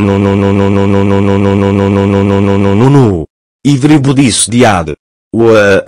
No no no no no no no no no no no no no no no no no no. Everybody's dead. Uh,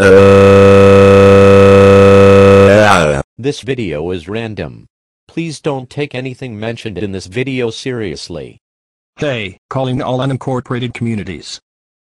This video is random. Please don't take anything mentioned in this video seriously. Hey, calling all unincorporated communities.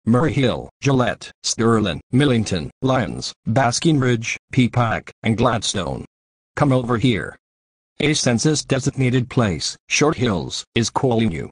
Murray Hill, Gillette, Stirling, Millington, Lyons, Basking Ridge, Peapack, and Gladstone. Come over here. A census designated place, Short Hills, is calling you.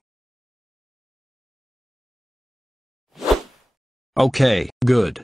Okay, good.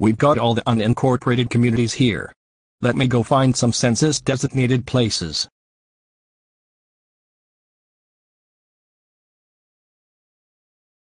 We've got all the unincorporated communities here. Let me go find some census designated places.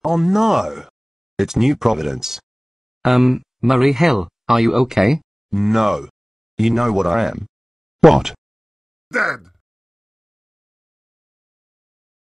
Oh no! It's New Providence. Um, Murray Hill, are you okay? No. You know what I am. What? Dead.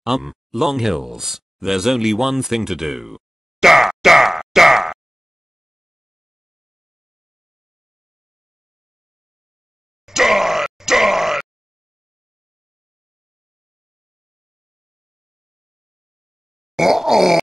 Um, Long Hills. There's only one thing to do. Uh-oh.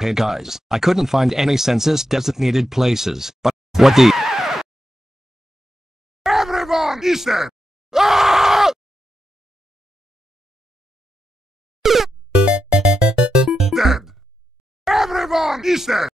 Hey guys, I couldn't find any census designated places, but what the? Everyone is dead. Ah! Dead. Everyone is dead.